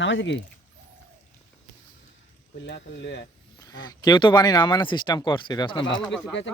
নামাইছে কি? আয়। কেউ তো পানি নামানোর সিস্টেম করছে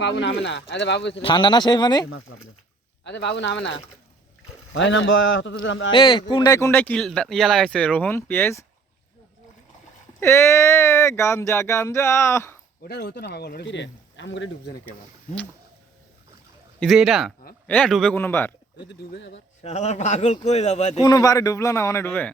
বাবু নামে না। আরে বাবু ঠান্ডা না সেই পানি আরে বাবু নামে না। ভাই নাম এ কুন্ডাই কুন্ডাই কি ইয়া লাগাইছে রোহন পেঁয়াজ? এ গাঞ্জা গাঞ্জা। ওটা হতো না পাগল রে? আম করে ডুবছে নাকি আবার? এই যে এটা? এটা ডুবে কোনোবার ডুবে আবার। শালা পাগল কই যাবা কোনোবারে ডুবলো না মানে ডুবে।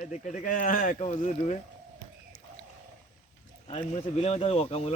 এই দেখে দেখে এক বুঝু ডুবে। আর মনে হচ্ছে বিলের মধ্যে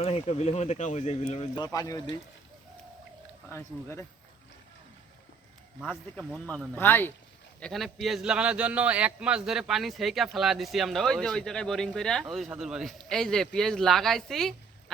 না একটা বিলের মধ্যে কাম হয়ে যায় বিলের মধ্যে। পানি হয়ে পানি শুরু করে। মাছ দেখে মন মানে না। ভাই এখানে পেঁয়াজ লাগানোর জন্য এক মাস ধরে পানি সেইকা ফেলা দিছি আমরা। ওই যে ওই জায়গায় বোরিং করে ওই সাধুর বাড়ি। এই যে পেঁয়াজ লাগাইছি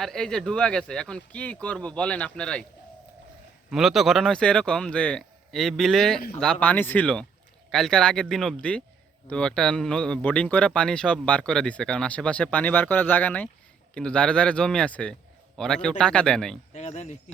আর এই যে ডুবা গেছে। এখন কি করব বলেন আপনারাই। মূলত ঘটনা হয়েছে এরকম যে এই বিলে যা পানি ছিল কালকার আগের দিন অবধি তো একটা বোর্ডিং করে পানি সব বার করে দিছে কারণ আশেপাশে পানি বার করার জায়গা নাই কিন্তু যারে যারে জমি আছে ওরা কেউ টাকা দেয় নাই।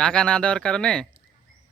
টাকা না দেওয়ার কারণে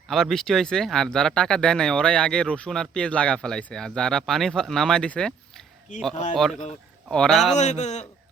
আবার বৃষ্টি হয়েছে আর যারা টাকা দেয় নাই ওরাই আগে রসুন আর পেঁয়াজ লাগা ফেলাইছে আর যারা পানি নামায় দিছে ওরা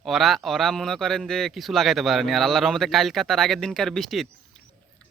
ওরা ওরা মনে করেন যে কিছু লাগাইতে পারেনি আর আল্লাহ রহমতে কালকা তার আগের দিনকার বৃষ্টির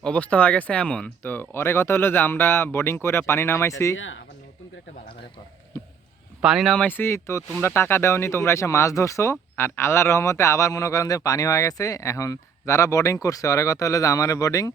অবস্থা হয়ে গেছে এমন। তো ওরে কথা হলো যে আমরা বোর্ডিং করে পানি নামাইছি। পানি নামাইছি, তো তোমরা টাকা দেওনি, তোমরা এসে মাছ ধরছো। আর আল্লাহর রহমতে আবার মনে করেন যে পানি হয়ে গেছে। এখন যারা বোর্ডিং করছে, ওরে কথা হলো যে আমার বোর্ডিং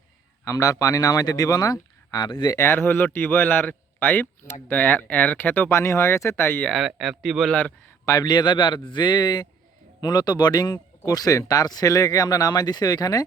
আমরা আর পানি নামাইতে দিব না। আর যে এর হলো টিউবওয়েল আর পাইপ তো এর- খেতেও পানি হয়ে গেছে, তাই এর- টিউবওয়েল আর পাইপ নিয়ে যাবে। আর যে মূলত বোর্ডিং করছে, তার ছেলেকে আমরা নামাই দিছি ওইখানে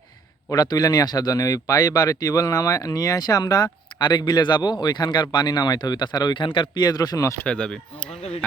ওটা তুলে নিয়ে আসার জন্য। ওই পাইপ আর টিউবওয়েল নামাই নিয়ে এসে আমরা আরেক বিলে যাব ওইখানকার পানি নামাইতে হবে। তাছাড়া ওইখানকার পেঁয়াজ রসুন নষ্ট হয়ে যাবে।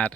আর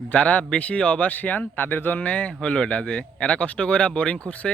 যারা বেশি অবাসিয়ান তাদের জন্যে হলো এটা যে এরা কষ্ট করে বোরিং করছে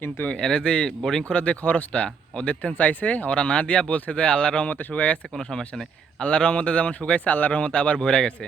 কিন্তু এরা যে বোরিং করার যে খরচটা ওদের তেন চাইছে ওরা না দিয়া বলছে যে আল্লাহর রহমতে শুকাই গেছে কোনো সমস্যা নেই। আল্লাহর রহমতে যেমন শুকাইছে আল্লাহর রহমতে আবার ভরে গেছে।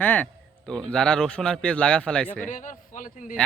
হ্যাঁ? তো যারা রসুন আর পেঁয়াজ লাগা ফেলাইছে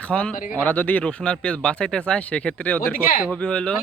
এখন ওরা যদি রসুন আর পেঁয়াজ বাঁচাইতে চায় সেক্ষেত্রে ওদের করতে হবে হলো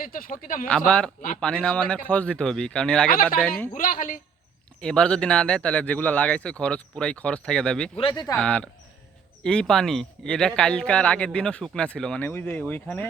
আবার এই পানি নামানোর খরচ দিতে হবে কারণ এর আগে বাদ দেয়নি। এবার যদি না দেয় তাহলে যেগুলো লাগাইছে খরচ পুরাই খরচ থেকে যাবে। আর এই পানি এটা কালকার আগের দিনও শুকনা ছিল মানে ওই যে ওইখানে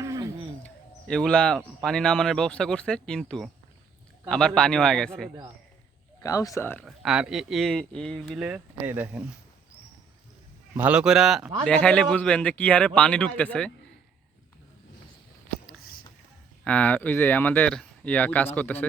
এগুলা পানি নামানোর ব্যবস্থা করছে কিন্তু আবার পানি হয়ে গেছে। কাউসার। আর এই বিলে এই দেখেন। ভালো করে দেখাইলে বুঝবেন যে কি হারে পানি ঢুকতেছে। ওই যে আমাদের ইয়া কাজ করতেছে।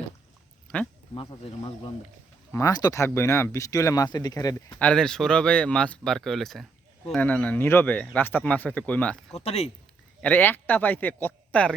হ্যাঁ? মাছ মাছ মাছ তো থাকবেই না বৃষ্টি হলে মাছের দিকে হারে আর এদের সৌরভে মাছ বার করে লেছে না না না নীরবে রাস্তাত মাছ হইতে কই মাছ? আরে একটা পাইছে কত্তার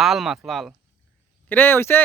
লাল মাছ লাল। কিরে হইছে?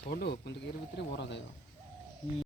ছোট কিন্তু এর ভিতরে বড় যায়